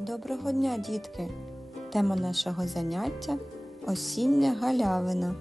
Доброго дня, дітки! Тема нашого заняття осіння галявина.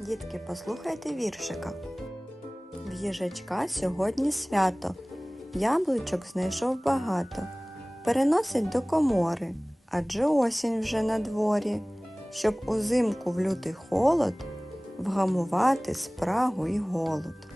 Дітки, послухайте віршика. В їжачка сьогодні свято. Яблучок знайшов багато. Переносить до комори, адже осінь вже на дворі, щоб узимку в лютий холод вгамувати спрагу і голод.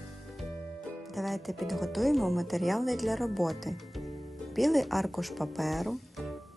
Давайте підготуємо матеріали для роботи білий аркуш паперу,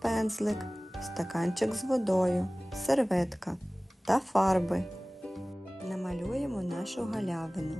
пензлик, стаканчик з водою, серветка та фарби. Намалюємо нашу галявину,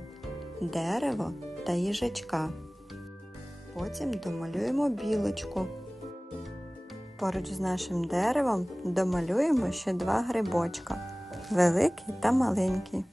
дерево та їжачка. Потім домалюємо білочку. Поруч з нашим деревом домалюємо ще два грибочка великий та маленький.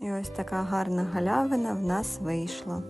І ось така гарна галявина в нас вийшла.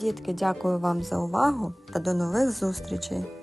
Дітки, дякую вам за увагу та до нових зустрічей!